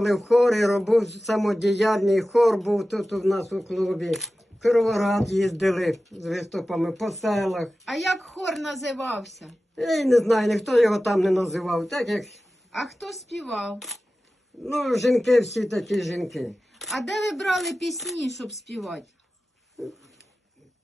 в хорі, робив самодіяльний хор, був тут у нас у клубі. В їздили з виступами по селах. А як хор називався? Я й не знаю, ніхто його там не називав. Так як А хто співав? ну, жінки всі такі жінки. А де ви брали пісні, щоб співати?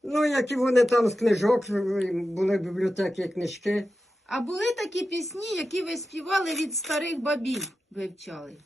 Ну, які вони там з книжок, були бібліотеки книжки. А були такі пісні, які ви співали від старих бабів, вивчали?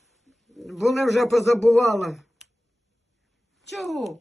Були вже позабувала. Чого?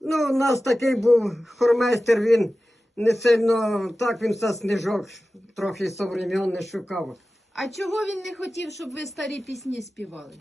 Ну, у нас такий був хормейстер, він не сильно так він все з книжок, трохи современний шукав. А чого він не хотів, щоб ви старі пісні співали?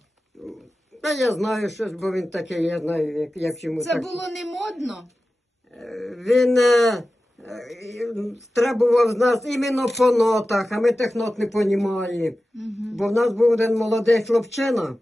Та я знаю щось, бо він такий, я знаю, як, як йому Це так. було не модно? Він е, е, требував з нас іменно по нотах, а ми тих нот не понімаємо. Угу. Бо в нас був один молодий хлопчина,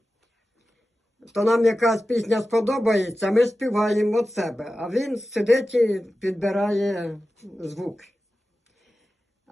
то нам якась пісня сподобається, ми співаємо від себе, а він сидить і підбирає звук.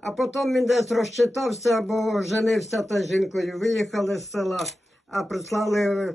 А потім він десь розчитався, бо женився та жінкою, виїхали з села, а прислали е,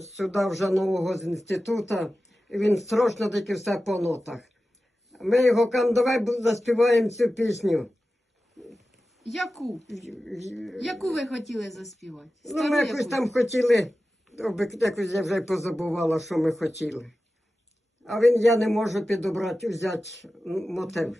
сюди вже нового з інституту. І він срочно таки все по нотах. Ми його кажемо, давай заспіваємо цю пісню. Яку? Яку ви хотіли заспівати? Ну, ми якось яку? там хотіли, якось я вже позабувала, що ми хотіли. А він я не можу підобрати, взяти мотив.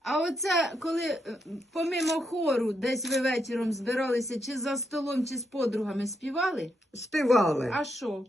А оце, коли е, помимо хору, десь ви вечором збиралися, чи за столом, чи з подругами співали? Співали. А що?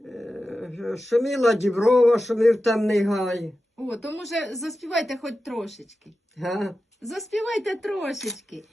Е, Шуміла Діброва, шумів темний гай. О, то може заспівайте хоч трошечки. Га? Заспівайте трошечки.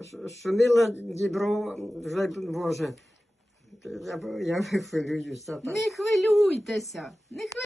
Е, дібро вже Боже. Я, я хвилююся так. Не хвилюйтеся. Не хвилюйтеся.